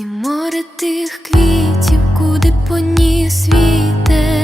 І море тих квітів, куди поніс вітер.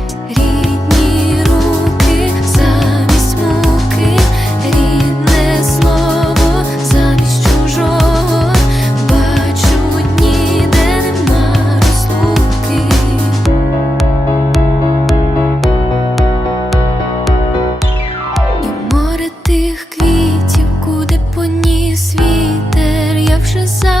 тих квітів, куди поніс вітер, я вже за.